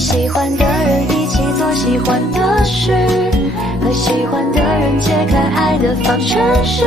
喜欢的人一起做喜欢的事，和喜欢的人揭开爱的方程式。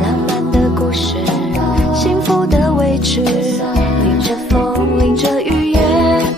浪漫的故事，幸福的位置，淋着风，淋着雨也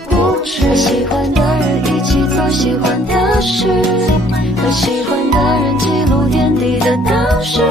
不止。和喜欢的人一起做喜欢的事，和喜欢的人记录点滴的当时。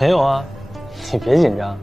没有啊，你 别紧张。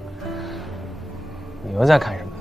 你又在看什么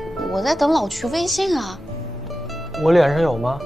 呀？我在等老徐微信啊。我脸上有吗？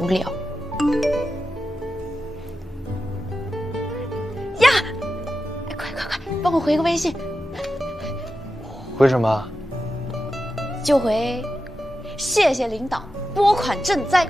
无聊。呀！哎，快快快，帮我回个微信，回什么？就回谢谢领导拨款赈灾。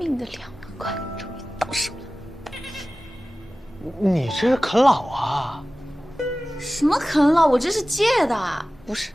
救命的两万块终于到手了。你这是啃老啊？什么啃老？我这是借的，不是。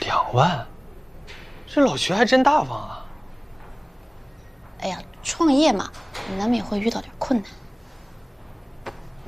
两万，这老徐还真大方啊！哎呀，创业嘛，难免会遇到点困难。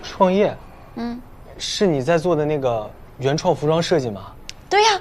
创业嗯，是你在做的那个原创服装设计吗？对呀，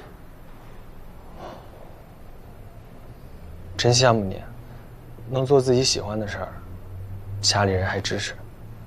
真羡慕你，能做自己喜欢的事儿，家里人还支持。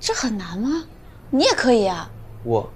这很难吗？你也可以啊。我，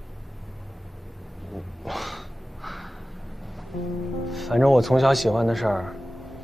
反正我从小喜欢的事儿，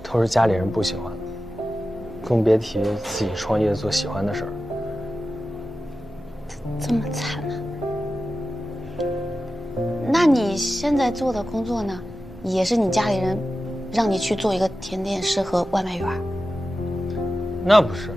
都是家里人不喜欢的，更别提自己创业做喜欢的事儿。这么惨啊、那你现在做的工作呢，也是你家里人让你去做一个甜点师和外卖员？那不是，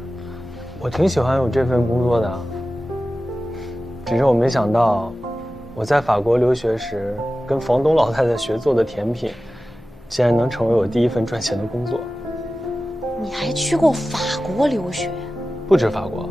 我挺喜欢有这份工作的，只是我没想到，我在法国留学时跟房东老太太学做的甜品，竟然能成为我第一份赚钱的工作。你还去过法国留学？不止法国，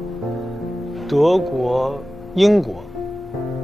德国、英国，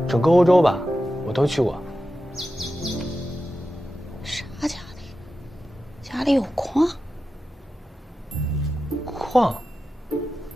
整个欧洲吧，我都去过。家里有矿？矿，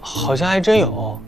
好像还真有。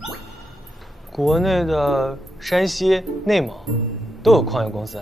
国内的山西、内蒙都有矿业公司。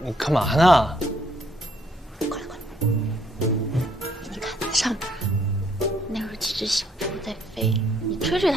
你干嘛呢？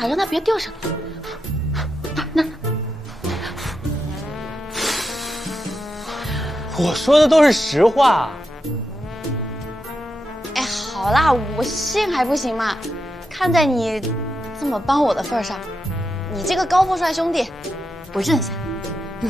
你吹吹它，让他别掉下来。那那我说的都是实话。哎，好啦，我信还不行吗？看在你这么帮我的份上，你这个高富帅兄弟，我认下。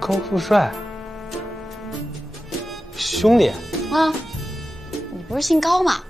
高富帅，兄弟，啊，你不是姓高吗？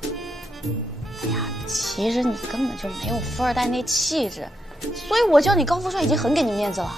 其实你根本就没有富二代那气质，所以我叫你高富帅已经很给你面子了。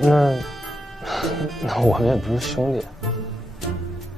那那我们也不是兄弟。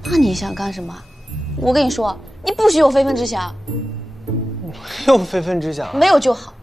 那你想干什么？我跟你说，你不许有非分之想，没有非分之想啊。没有就好。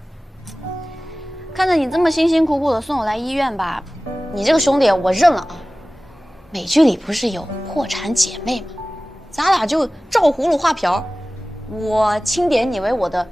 看着你这么辛辛苦苦的送我来医院吧，你这个兄弟我认了啊。美剧里不是有破产姐妹吗？咱俩就照葫芦画瓢，我钦点你为我的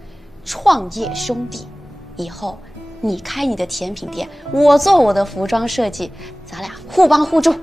创业兄弟，以后你开你的甜品店，我做我的服装设计，咱俩互帮互助。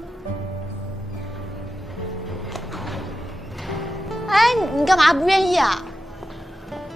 哎，你干嘛不愿意啊？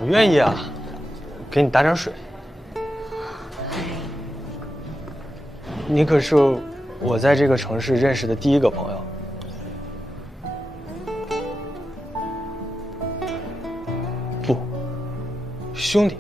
我愿意啊，给你打点水。你可是我在这个城市认识的第一个朋友，兄弟，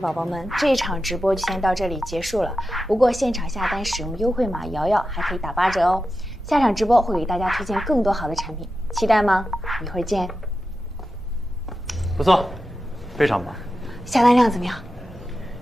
宝宝们，这一场直播就先到这里结束了。不过现场下单使用优惠码瑶瑶还可以打八折哦。下场直播会给大家推荐更多好的产品，期待吗？一会儿见。不错，非常棒。下单量怎么样？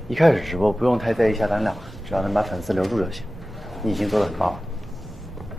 一开始直播不用太在意下单量，只要能把粉丝留住就行。你已经做得很棒了。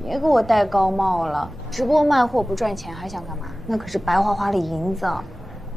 别给我戴高帽了，直播卖货不赚钱还想干嘛？那可是白花花的银子。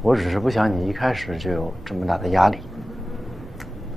我只是不想你一开始就有这么大的压力。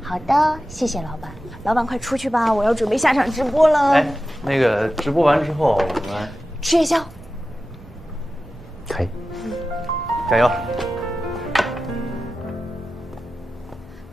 好的，谢谢老板。老板快出去吧，我要准备下场直播了。哎，那个直播完之后我们吃夜宵。可以，加油。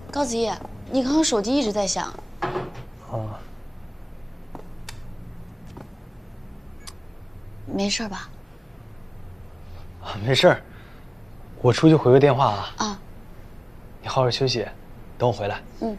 高子叶，你刚刚手机一直在响，啊，没事吧？啊没事儿，我出去回个电话啊。啊，你好好休息，等我回来。嗯。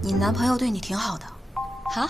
你男朋友对你挺好的，啊？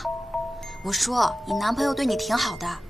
我说你男朋友对你挺好的啊！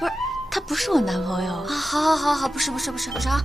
不是，他不是我男朋友啊，好好好好，不是不是不是不是啊！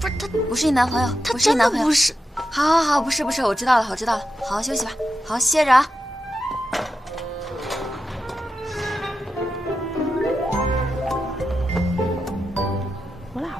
不是他，不是你男朋友，他真的不是你男朋友不是。好好好，不是不是，我知道了，我知道了，好好休息吧，好好歇着啊。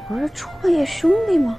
不是创业兄弟吗？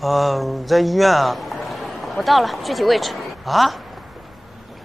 呃，在医院啊。我到了，具体位置。啊？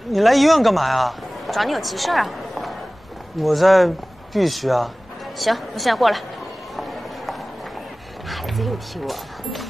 你来医院干嘛呀？找你有急事儿啊？我在 B 区啊。行，我现在过来。孩子又踢我了。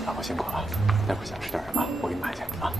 老婆辛苦了，待会儿想吃点什么，我给你买去啊。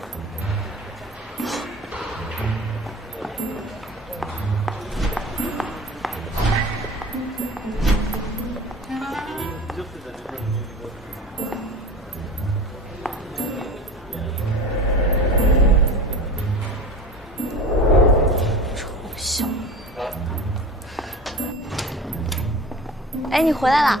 回来了，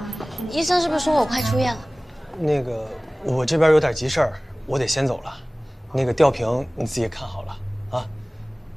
医生是不是说我快出院了？那个，我这边有点急事儿，我得先走了。那个吊瓶你自己看好了啊。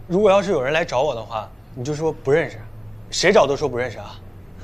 如果要是有人来找我的话，你就说不认识，谁找都说不认识啊。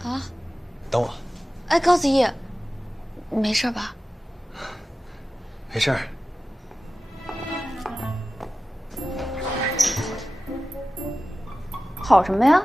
啊？等我，哎，高子叶，没事吧？没事儿。跑什么呀？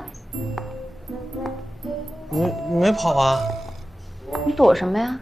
没没跑啊？你躲什么呀？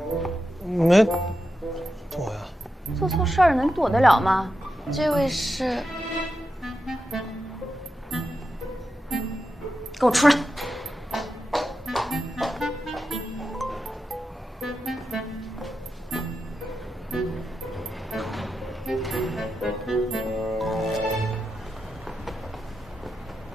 没躲呀。做错事儿能躲得了吗？这位是给我出来！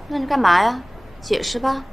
那你干嘛呀？解释吧。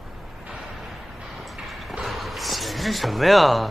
解释什么呀？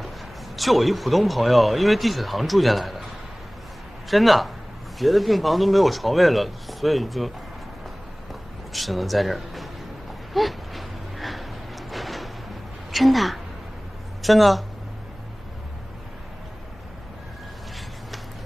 就我一普通朋友，因为低血糖住进来的。真的，别的病房都没有床位了，所以就只能在这儿。真的啊？真的。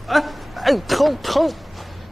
哎哎，疼疼！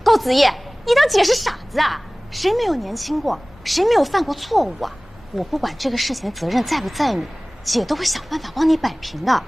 高子叶，你当姐是傻子啊？谁没有年轻过？谁没有犯过错误啊？我不管这个事情的责任在不在你，姐都会想办法帮你摆平的。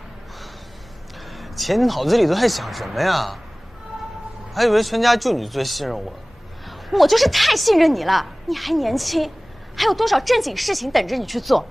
姐，你脑子里都在想什么呀？还以为全家就你最信任我。我就是太信任你了，你还年轻，还有多少正经事情等着你去做？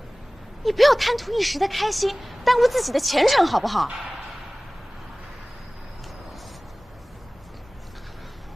你不要贪图一时的开心，耽误自己的前程，好不好？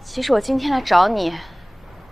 其实我今天来找你，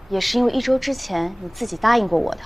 也是因为一周之前你自己答应过我的。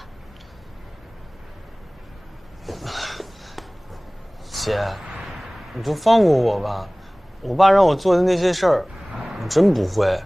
姐，你就放过我吧。我爸让我做的那些事儿，我真不会。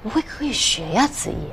不会可以学呀，子怡。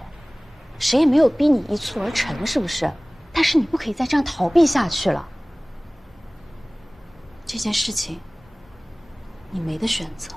谁也没有逼你一蹴而成，是不是？但是你不可以再这样逃避下去了。这件事情，你没得选择。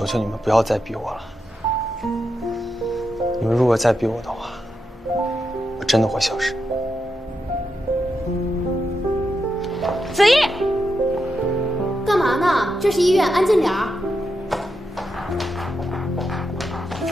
求求你们不要再逼我了。你们如果再逼我的话，我真的会消失。子怡，干嘛呢？这是医院，安静点儿。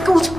跟我走。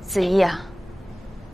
子怡啊，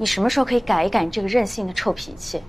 你什么时候可以改一改你这个任性的臭脾气？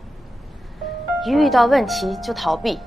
一遇到问题就逃避，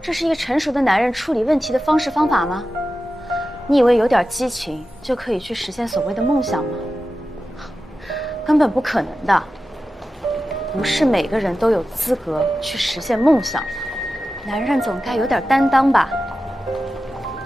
这是一个成熟的男人处理问题的方式方法吗？你以为有点激情就可以去实现所谓的梦想吗？根本不可能的。不是每个人都有资格去实现梦想的。男人总该有点担当吧？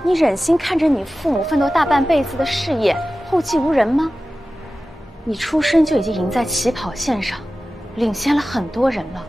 你忍心看着你父母奋斗大半辈子的事业后继无人吗？你出生就已经赢在起跑线上，领先了很多人了。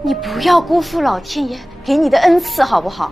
你不要辜负老天爷给你的恩赐，好不好？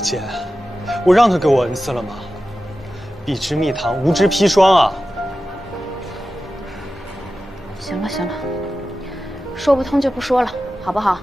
姐，我让他给我恩赐了吗？必知蜜糖，无知砒霜啊！行了行了，说不通就不说了，好不好？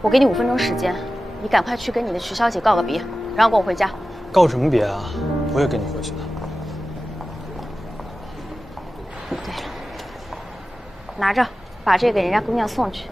我给你五分钟时间，你赶快去跟你的徐小姐告个别，然后跟我回家。告什么别啊？我也跟你回去的。对了，拿着，把这给人家姑娘送去。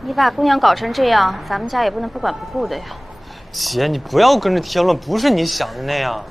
你把姑娘搞成这样，咱们家也不能不管不顾的呀。姐，你不要跟着添乱，不是你想的那样。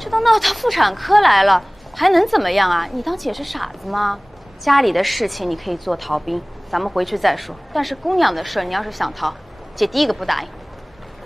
这都闹到妇产科来了，还能怎么样啊？你当姐是傻子吗？家里的事情你可以做逃兵，咱们回去再说。但是姑娘的事，你要是想逃，姐第一个不答应。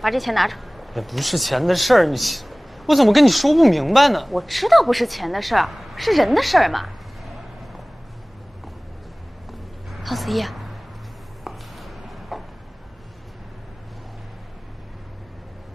把这钱拿着。也不是钱的事儿，你，我怎么跟你说不明白呢？我知道不是钱的事儿，是人的事儿嘛。高子怡，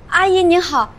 阿姨您好。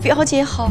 表姐好。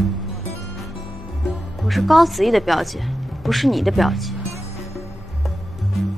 我是高子怡的表姐，不是你的表姐。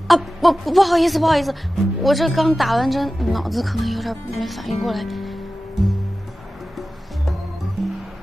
啊，不不不好意思，不好意思，我这刚打完针，脑子可能有点没反应过来。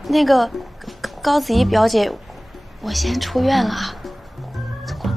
那个高子怡表姐，我先出院了啊。走吧。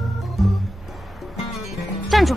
站住！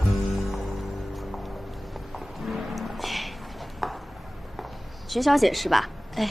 徐小姐是吧？哎。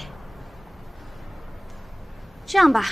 这样吧，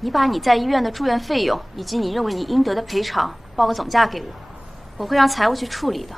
你把你在医院的住院费用以及你认为你应得的赔偿报个总价给我，我会让财务去处理的。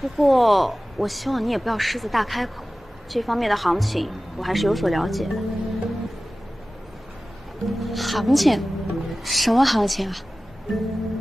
不过，我希望你也不要狮子大开口，这方面的行情我还是有所了解的。行情？什么行情啊？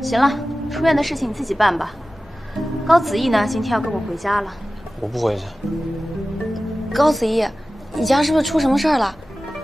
行了，出院的事情你自己办吧。高子毅呢，今天要跟我回家了。我不回去。高子毅，你家是不是出什么事儿了？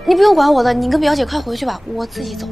你不用管我的，你跟表姐快回去吧，我自己走。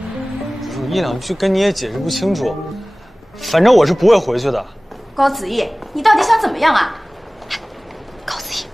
我一两句跟你也解释不清楚，反正我是不会回去的。高子毅，你到底想怎么样啊？高子毅，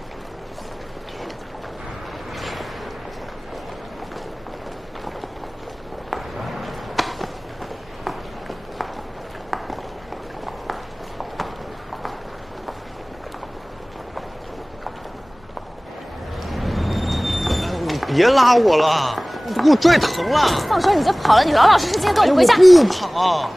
你别拉我了，你给我拽疼了。放手你就跑了，你老老实实今天跟我回家。我不跑。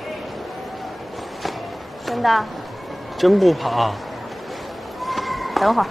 真的？真不跑。等会儿。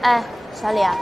哎，小李啊，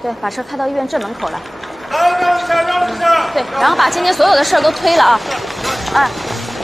对，把车开到医院正门口来。让一下，让一下。对，然后把今天所有的事儿都推了啊。哎，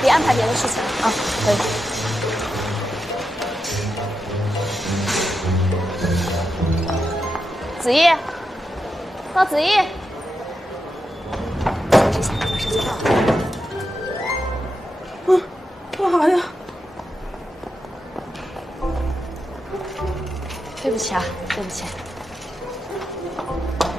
别安排别的事情了啊，可以。子毅，高子怡。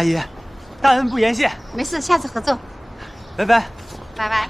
阿姨，大恩不言谢，没事，下次合作，拜拜。拜拜。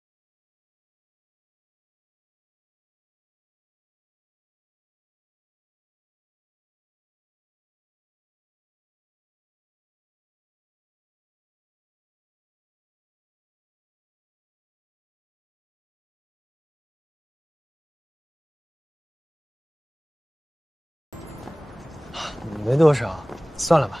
没多少，算了吧。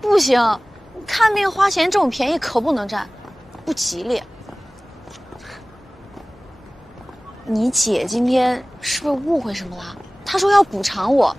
不行，看病花钱这种便宜可不能占，不吉利。你姐今天是不是误会什么了？她说要补偿我，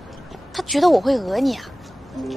她觉得我会讹你啊。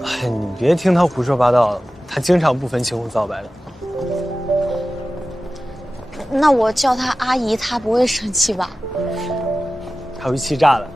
哎，你别听她胡说八道，她经常不分青红皂白的。那我叫她阿姨，她不会生气吧？她会气炸的。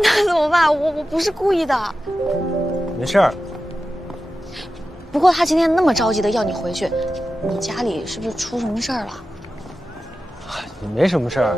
那怎么办？我我不是故意的。没事儿。不过他今天那么着急的要你回去，你家里是不是出什么事儿了？也没什么事儿，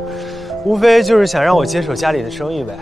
无非就是想让我接手家里的生意呗。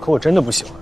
可我真的不喜欢。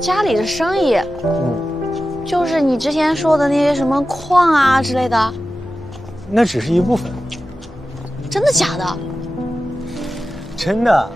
家里的生意，嗯，就是你之前说的那些什么矿啊之类的，那只是一部分。真的假的？真的。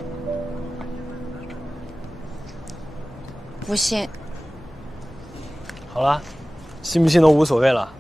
不信。好了，信不信都无所谓了。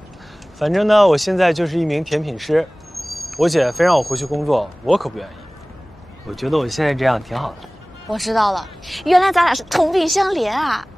反正呢，我现在就是一名甜品师。我姐非让我回去工作，我可不愿意。我觉得我现在这样挺好的。我知道了，原来咱俩是同病相怜啊！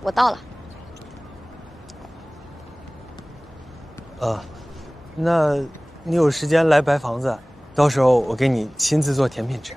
我到了。啊，那你有时间来白房子，到时候我给你亲自做甜品吃。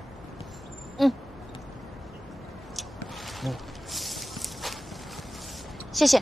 嗯。嗯。谢谢。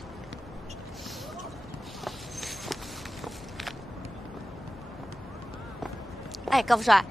哎，高富帅，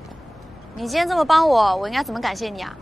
你今天这么帮我，我应该怎么感谢你啊？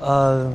呃，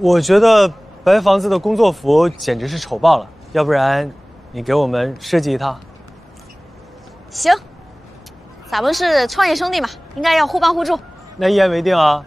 我觉得白房子的工作服简直是丑爆了，要不然你给我们设计一套。行，咱们是创业兄弟嘛，应该要互帮互助。那一言为定啊！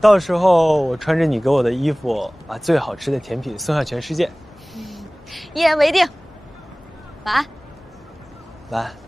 到时候我穿着你给我的衣服，把最好吃的甜品送向全世界。一言为定。晚安。晚安。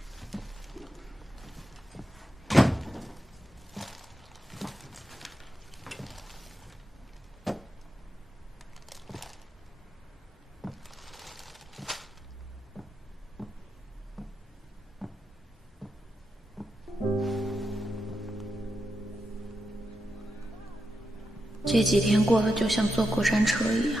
这几天过得就像坐过山车一样，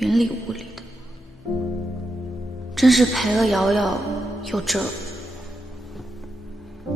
云里雾里的，真是陪了瑶瑶，又这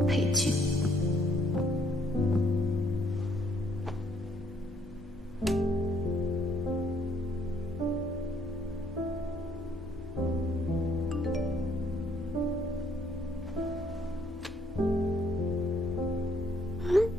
裴静。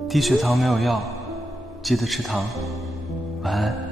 低血糖没有药，记得吃糖。晚安。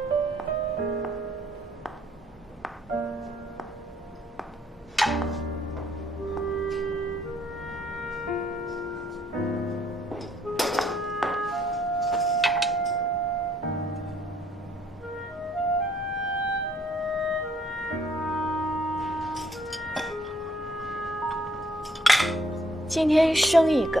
今天生一个，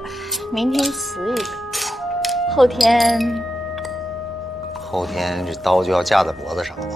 明天辞一个，后天后天这刀就要架在脖子上了吧？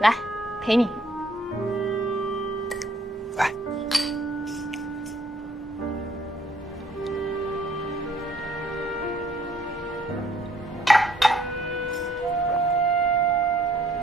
来陪你。来，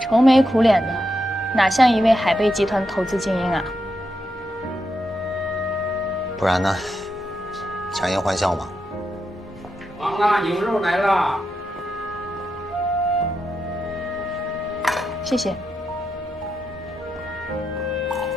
愁眉苦脸的，哪像一位海贝集团投资精英啊？不然呢？强颜欢笑吗？王大牛肉来了。谢谢。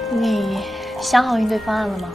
你想好应对方案了吗？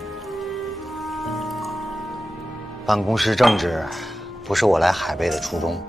办公室政治不是我来海贝的初衷。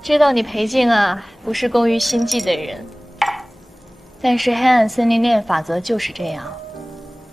知道你裴静啊，不是工于心计的人。但是黑暗森林链法则就是这样，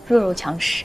弱肉强食。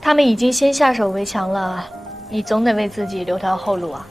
他们已经先下手为强了，你总得为自己留条后路啊。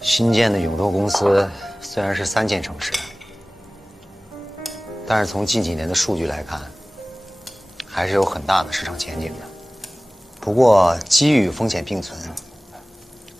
新建的永州公司虽然是三线城市，但是从近几年的数据来看，还是有很大的市场前景的。不过机遇与风险并存，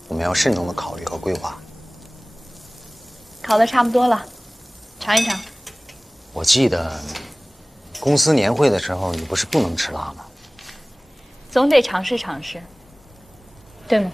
我们要慎重的考虑和规划。烤的差不多了，尝一尝。我记得公司年会的时候，你不是不能吃辣吗？总得尝试尝试，对吗？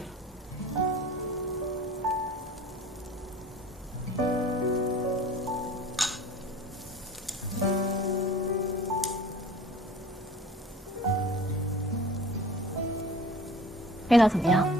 味道怎么样？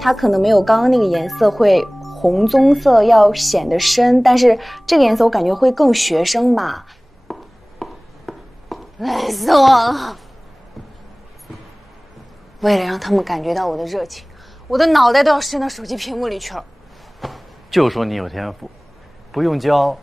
它可能没有刚刚那个颜色会红棕色要显得深，但是这个颜色我感觉会更学生吧。累死我了！为了让他们感觉到我的热情，我的脑袋都要伸到手机屏幕里去了。就说你有天赋，不用教，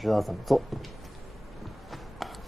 知道怎么做。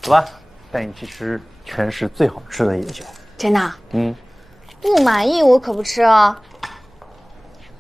走吧，带你去吃全市最好吃的夜宵。真的？嗯，不满意我可不吃啊。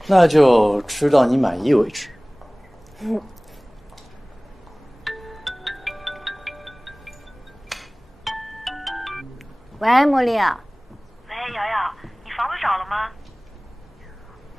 那就吃到你满意为止。嗯。喂，茉莉。喂，瑶瑶，你房子找了吗？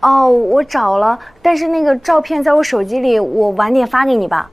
哦，我找了，但是那个照片在我手机里，我晚点发给你吧。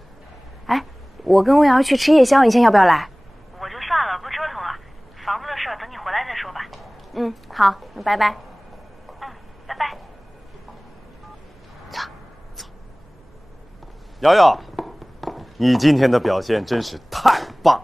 哎，我跟欧阳去吃夜宵，你现在要不要来？我就算了，不折腾了。房子的事等你回来再说吧。嗯，好，那拜拜。嗯，拜拜。走，走。瑶瑶，你今天的表现真是太棒。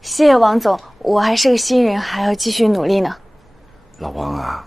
谢谢王总，我还是个新人，还要继续努力呢。老王啊，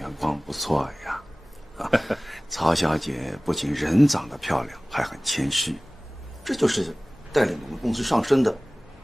眼光不错呀。曹小姐不仅人长得漂亮，还很谦虚，这就是带领我们公司上升的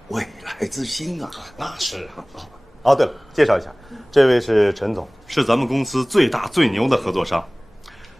未来之星啊。那是啊。哦，对了，介绍一下，这位是陈总，是咱们公司最大最牛的合作商。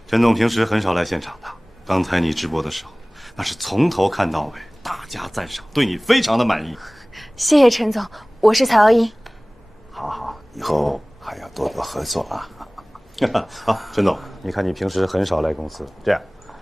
陈总平时很少来现场的，刚才你直播的时候，那是从头看到尾，大加赞赏，对你非常的满意。谢谢陈总，我是曹英。好好，以后还要多多合作啊。好，陈总，你看你平时很少来公司，这样，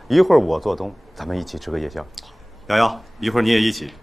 一会儿我做东，咱们一起吃个夜宵。瑶瑶，一会儿你也一起。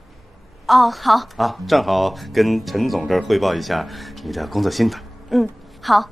哦，好。啊，正好跟陈总这儿汇报一下你的工作心得。嗯，好。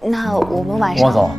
那我们晚上。王总，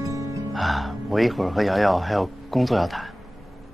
啊，我一会儿和瑶瑶还有工作要谈。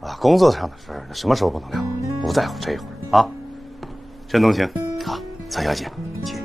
啊，工作上的事儿，什么时候不能聊？不在乎这一会儿啊。陈总，请。好，曹小姐，请。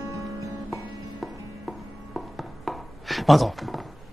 王总，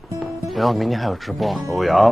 我要明天还有直播。欧阳。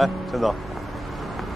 哎，陈总，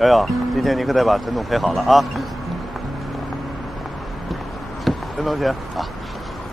瑶瑶，今天你可得把陈总陪好了啊！陈总请啊，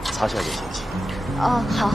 曹小姐请。哦，好。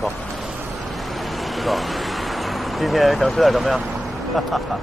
走，陈总，今天想吃点什么呀？哈哈哈。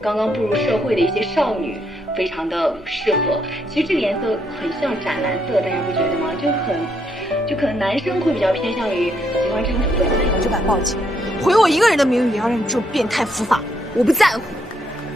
刚刚步入社会的一些少女。非常的适合。其实这个颜色很像斩蓝色，大家不觉得吗？就很，就可能男生会比较偏向于喜欢这种粉色。我就敢报警，毁我一个人的名誉，也要让你这种变态伏法。我不在乎。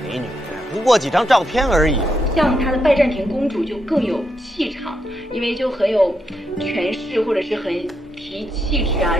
美女，不过几张照片而已。像她的拜占庭公主就更有气场，因为就很有权势或者是很提气质啊。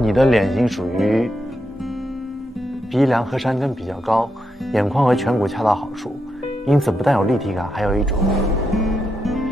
你的脸型属于鼻梁和山根比较高，眼眶和颧骨恰到好处，因此不但有立体感，还有一种。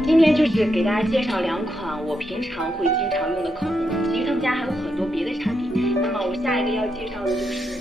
今天就是给大家介绍两款我平常会经常用的口红，其实他们家还有很多别的产品。那么我下一个要介绍的就是。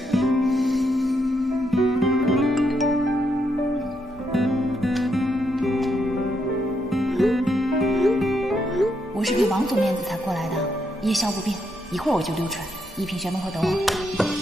我是给王总面子才过来的，夜宵不变，一会儿我就溜出来。一品学门口等我。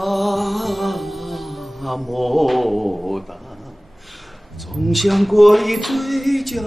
啊牡丹，总想过里最娇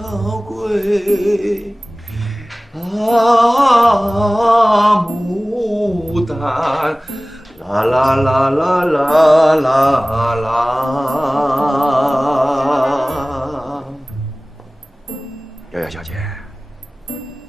贵。啊，牡丹，啦啦啦啦啦啦啦。瑶瑶小姐，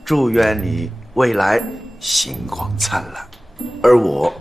祝愿你未来星光灿烂，而我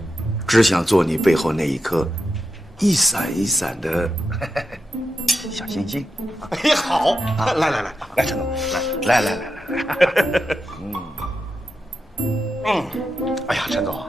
只想做你背后那一颗一闪一闪的 小星星。哎，好，来来来来，陈总，来来来来来来，嗯嗯，哎呀，陈总，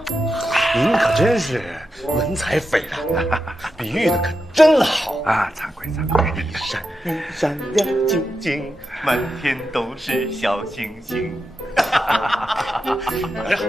您可真是文采斐然啊，比喻的可真好啊！惭愧惭愧，一闪一闪亮晶晶，满天都是小星星。哎呀，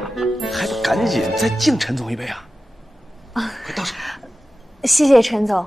还不赶紧再敬陈总一杯啊！啊，谢谢陈总。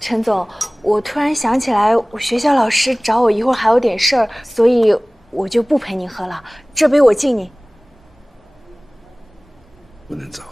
陈总，我突然想起来，我学校老师找我一会儿还有点事儿，所以我就不陪您喝了。这杯我敬你。不能走。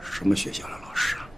什么学校的老师啊？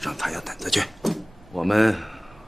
让他要等着去。我们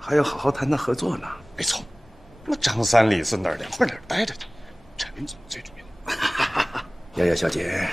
还要好好谈谈合作呢。没错，那张三李四哪儿凉快哪儿待着去。陈总最重要。瑶瑶小姐，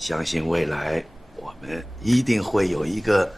相信未来我们一定会有一个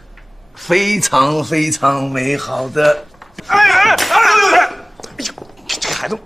非常非常美好的。哎哎哎！哎呀，这个孩子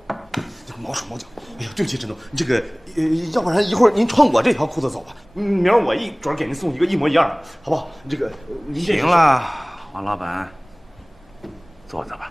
毛手毛脚。哎呀，对不起，陈总，这个呃，要不然一会儿您穿我这条裤子走吧。明儿我一准给您送一个一模一样的，好不好？这个您这行了，王老板，坐着吧。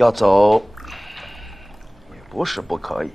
要走也不是不可以，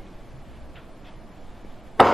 把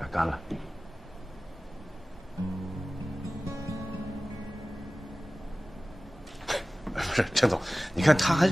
它干了。不是陈总，你看他还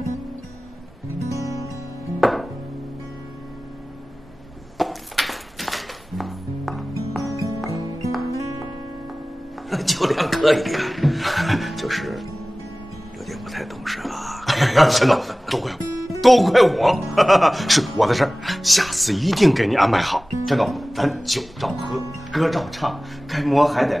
都怪我，是我的事儿，下次一定给您安排好。陈总，咱酒照喝，歌照唱，该摸还得，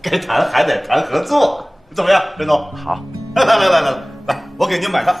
该谈还得谈合作，怎么样，陈总？好，来来来来来来，我给您买上。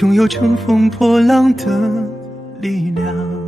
拥有乘风破浪的力量。